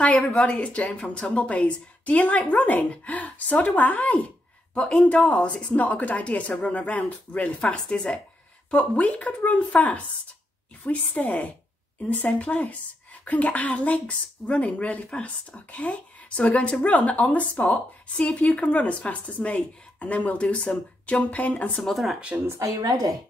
Hi everybody, it's Jane from Tumble Bees. Do you like running? So do I. But indoors, it's not a good idea to run around really fast, is it? But we could run fast if we stay in the same place. We can get our legs running really fast, okay? So we're going to run on the spot, see if you can run as fast as me, and then we'll do some jumping and some other actions. Are you ready?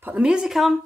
Put the music on.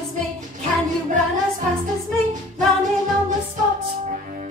As me? Can you run as fast as me? Running on the spot.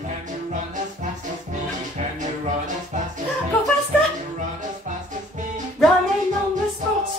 Can you run as fast as me? Can you run as fast as me? Go faster. Can you run as fast as me? Running on the spot.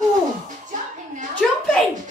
Oh, Jumping now. jumping.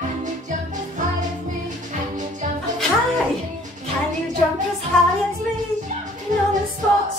Can you jump as high as me? Can you jump as High. Can you jump as high as me? Running on the spot.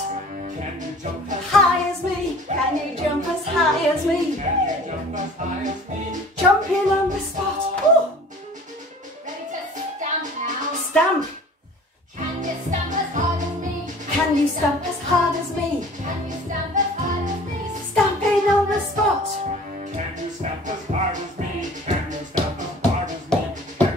Can you jump as High as me. Can you jump as high as me? Can you jump as high as me?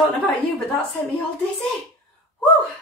Know about you, but that sent me all dizzy. Woo!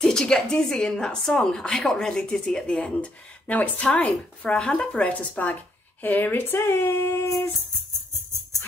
Did you get dizzy in that song? I got really dizzy at the end. Now it's time for our hand apparatus bag. Here it is.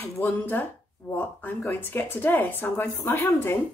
I wonder what I'm going to get today. So I'm going to put my hand in.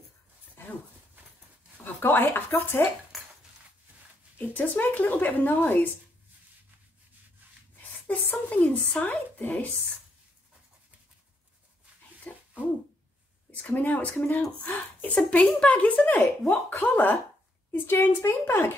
Oh, Oh, I've got it, I've got it. It does make a little bit of a noise. There's something inside this. Oh, it's coming out, it's coming out. It's a beanbag, isn't it? What colour is Jane's beanbag?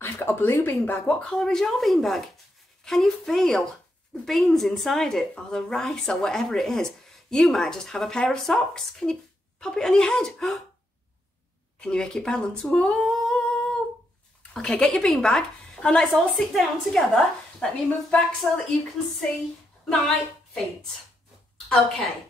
I've got a blue beanbag. What colour is your beanbag? Can you feel the beans inside it or the rice or whatever it is? You might just have a pair of socks. Can you pop it on your head? Can you make it balance? Whoa! Okay, get your beanbag and let's all sit down together. Let me move back so that you can see my feet. Okay,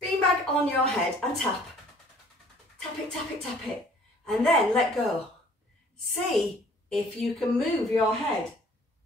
beanbag on your head and tap. Tap it, tap it, tap it. And then let go. See if you can move your head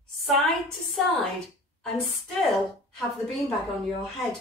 side to side and still have the beanbag on your head.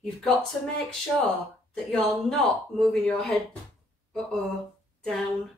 You've got to make sure that you're not moving your head uh-oh, down.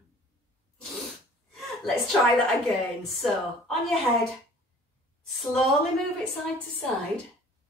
Let's try that again. So, on your head, slowly move it side to side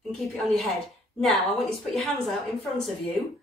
and keep it on your head. Now, I want you to put your hands out in front of you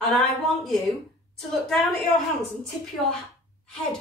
and I want you to look down at your hands and tip your head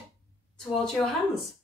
towards your hands.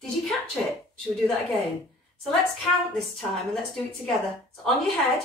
Did you catch it? Shall we do that again? So let's count this time and let's do it together. So on your head,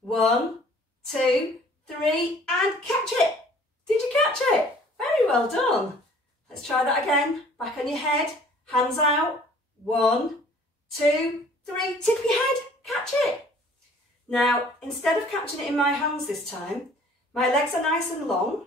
one, two, three, and catch it. Did you catch it? Very well done. Let's try that again. Back on your head, hands out. One, two, three, tip your head, catch it. Now, instead of catching it in my hands this time, my legs are nice and long.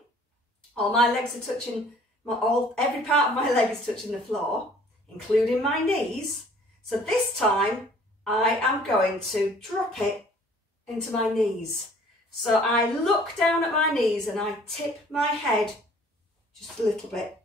All my legs are touching, my, all, every part of my leg is touching the floor, including my knees. So this time, I am going to drop it into my knees. So I look down at my knees and I tip my head just a little bit,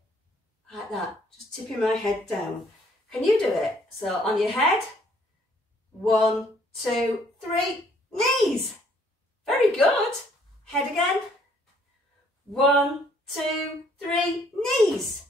like that, just tipping my head down. Can you do it? So on your head, one, two, three, knees. Very good. Head again, One, two, three, knees.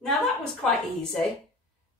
Now that was quite easy,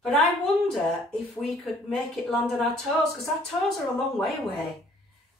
but I wonder if we could make it land on our toes because our toes are a long way away.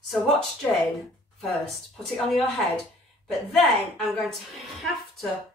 So watch Jane first, put it on your head, but then I'm going to have to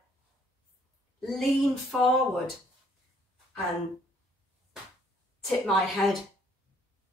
lean forward and tip my head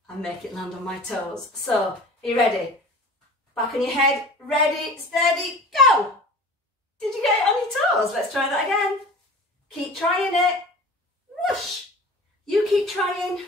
and make it land on my toes. So, are you ready? Back on your head, ready, steady, go! Did you get it on your toes? Let's try that again. Keep trying it. Whoosh! You keep trying.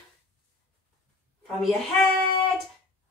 From your head,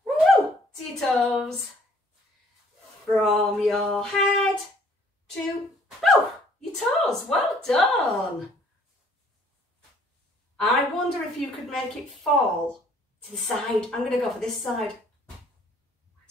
woo, to your toes. From your head to, oh, your toes. Well done. I wonder if you could make it fall to the side. I'm going to go for this side.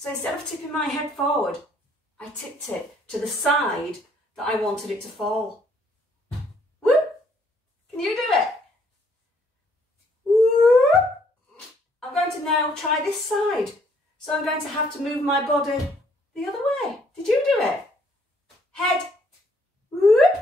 So instead of tipping my head forward, I tipped it to the side that I wanted it to fall. Whoop! Can you do it? I'm going to now try this side. So I'm going to have to move my body the other way. Did you do it? Head. Whoop!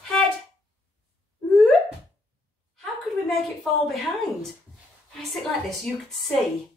Head. Whoop! How could we make it fall behind? I sit like this, you could see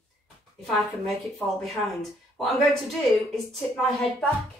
if I can make it fall behind. What I'm going to do is tip my head back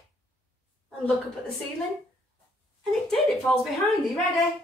and look up at the ceiling. And it did, it falls behind. Are you ready?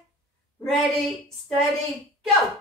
Ready, steady, go.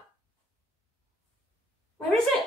Where is it?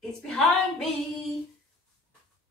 It's behind me.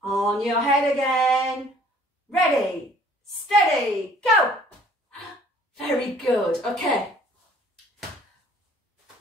On your head again. Ready, steady, go. Very good. Okay.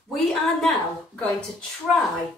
We are now going to try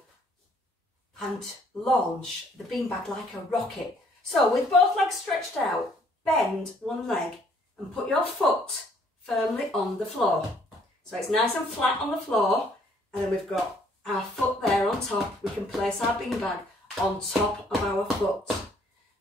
and launch the beanbag like a rocket. So with both legs stretched out, bend one leg and put your foot firmly on the floor. So it's nice and flat on the floor and then we've got our foot there on top. We can place our beanbag on top of our foot.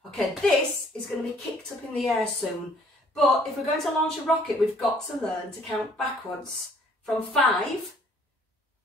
Okay, this is going to be kicked up in the air soon. But if we're going to launch a rocket, we've got to learn to count backwards from five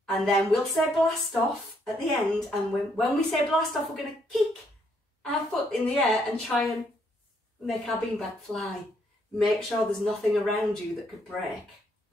and then we'll say blast off at the end and when, we say blast off we're going to kick our foot in the air and try and make our beanbag fly. Make sure there's nothing around you that could break.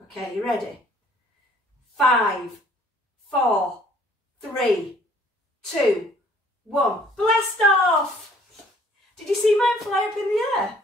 Okay, you ready? Five, four, three, two, one. Blast off! Did you see mine fly up in the air?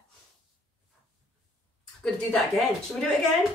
I'm Going to do that again. Shall we do it again?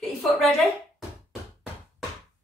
Get your foot ready.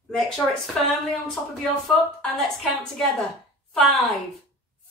Make sure it's firmly on top of your foot and let's count together. Five,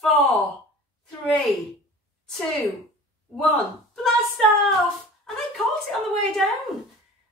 four, three, two, one. Blast off! And I caught it on the way down.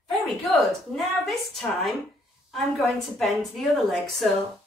Very good. Now this time I'm going to bend the other leg. So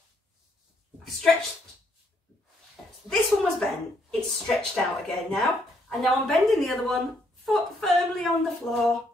stretched. This one was bent. It's stretched out again now. And now I'm bending the other one. Foot firmly on the floor.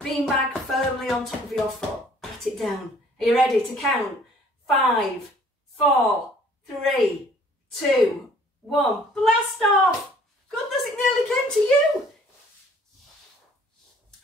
Beanbag firmly on top of your foot. Pat it down. Are you ready to count? Five, four, three, two, one. Blast off! Goodness, it nearly came to you.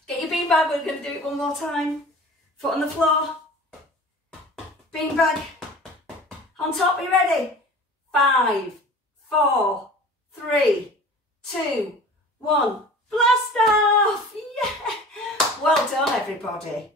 Get your beanbag, we're going to do it one more time. Foot on the floor. Beanbag. On top, are you ready? Five, four, three, two, one. Blast off! Yeah! Well done, everybody.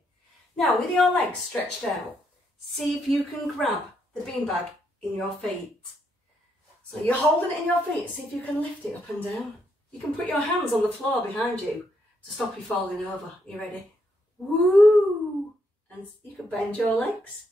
Now, with your legs stretched out, see if you can grab the beanbag in your feet. So you're holding it in your feet, see if you can lift it up and down. You can put your hands on the floor behind you to stop you falling over. You ready? Woo! And you can bend your legs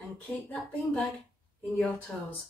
and keep that beanbag in your toes.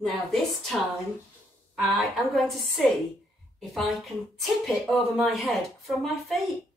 Now this time, I am going to see if I can tip it over my head from my feet.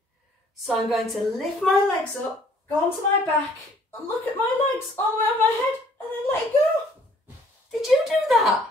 So I'm going to lift my legs up, go onto my back, and look at my legs all over my head, and then let it go. Did you do that?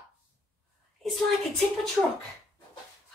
It's like a tipper truck.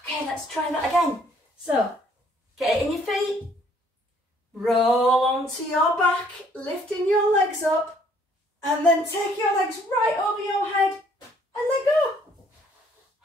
Okay, let's try that again. So, get it in your feet, roll onto your back, lifting your legs up, and then take your legs right over your head and let go.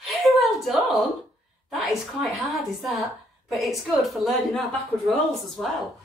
Very well done. That is quite hard, is that? But it's good for learning our backward rolls as well.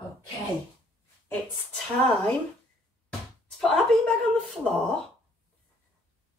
Okay, it's time to put our beanbag on the floor,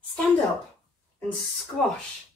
stand up and squash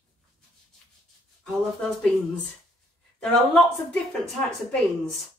all of those beans. There are lots of different types of beans.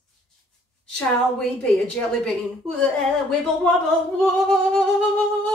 Shall we be a jelly bean? Wibble wobble, whoa.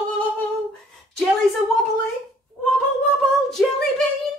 Jelly's a wobbly, wobble wobble, jelly bean.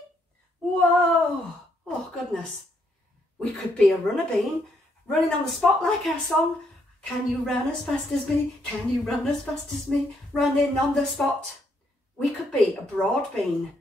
Whoa, oh goodness. We could be a runner bean, running on the spot like our song. Can you run as fast as me? Can you run as fast as me? Running on the spot. We could be a broad bean.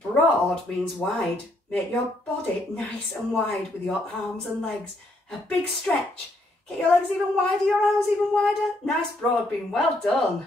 Broad means wide. Make your body nice and wide with your arms and legs. A big stretch. Get your legs even wider, your arms even wider. Nice broad bean, well done.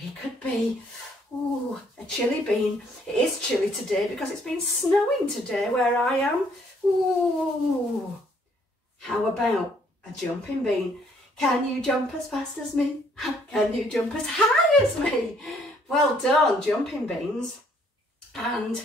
We could be, ooh, a chilly bean. It is chilly today because it's been snowing today where I am. Ooh. How about a jumping bean? Can you jump as fast as me? Can you jump as high as me? Well done, jumping beans. And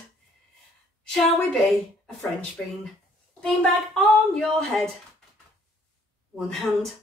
shall we be a French bean? Beanbag on your head. One hand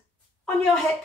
on your hip,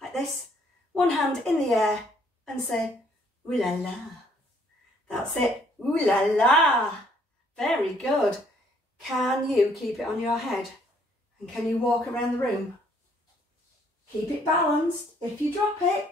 like this. One hand in the air and say, ooh la la. That's it, ooh la la. Very good. Can you keep it on your head? And can you walk around the room? Keep it balanced. If you drop it,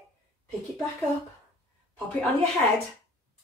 pick it back up, pop it on your head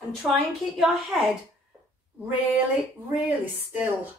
and try and keep your head really, really still.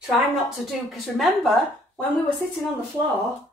Try not to do, because remember, when we were sitting on the floor,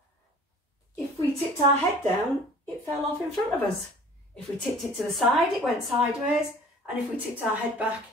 if we tipped our head down, it fell off in front of us. If we tipped it to the side, it went sideways. And if we tipped our head back,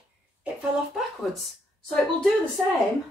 it fell off backwards. So it will do the same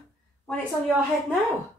when it's on your head now.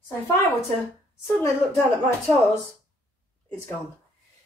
So if I were to suddenly look down at my toes, it's gone.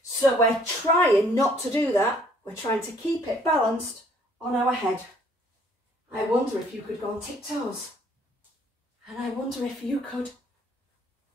So we're trying not to do that. We're trying to keep it balanced on our head. I wonder if you could go on tiptoes. And I wonder if you could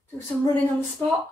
do some running on the spot.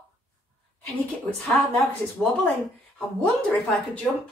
Can you get, it's hard now because it's wobbling. I wonder if I could jump.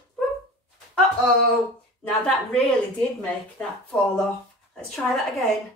Uh-oh. Now that really did make that fall off. Let's try that again.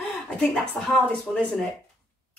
I think that's the hardest one, isn't it?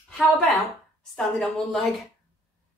How about standing on one leg?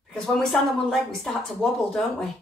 Because when we stand on one leg, we start to wobble, don't we?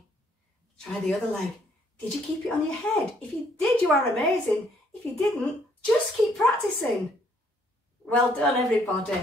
Try the other leg. Did you keep it on your head? If you did, you are amazing. If you didn't, just keep practicing. Well done, everybody.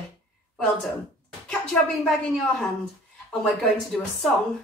Well done. Catch your beanbag in your hand and we're going to do a song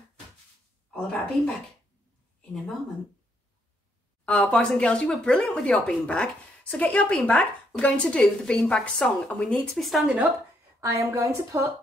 all about a beanbag in a moment. Oh, boys and girls, you were brilliant with your beanbag. So get your beanbag. We're going to do the beanbag song and we need to be standing up. I am going to put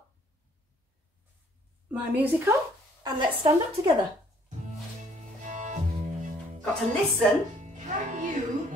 my music on and let's stand up together. Got to listen. Can you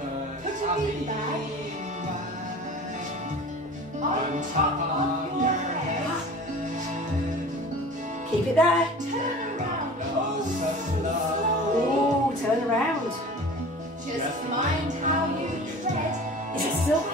put a beanbag On top of Keep it there. turn around? oh so slow. Oh, turn around. Just mind how you tread. Is it still?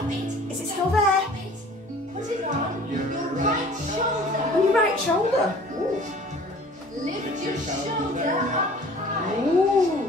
Is it still there? Put it on your right On shoulder. your right shoulder. Ooh. Lift your shoulder up high. Ooh.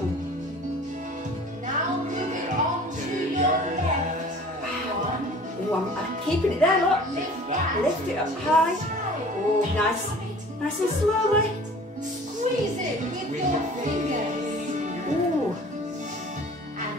Now move it on to your left. One. Ooh, I'm, I'm keeping it there, look. Lift that. Lift it up high. High. Oh, nice. Nice and slowly. Squeeze it with your fingers. Ooh.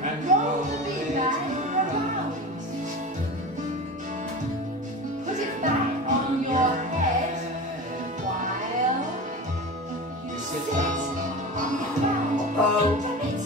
And roll the beanbag around. Put it back on your head while you sit on the ground. Oh.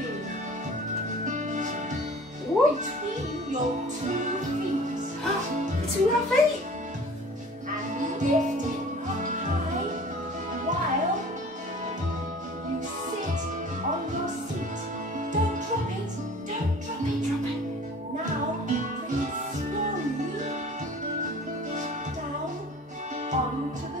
Onto the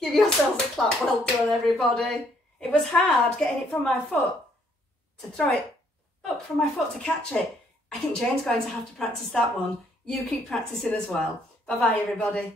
Give yourselves a clap. Well done, everybody. It was hard getting it from my foot to throw it up from my foot to catch it. I think Jane's going to have to practice that one. You keep practicing as well. Bye bye, everybody.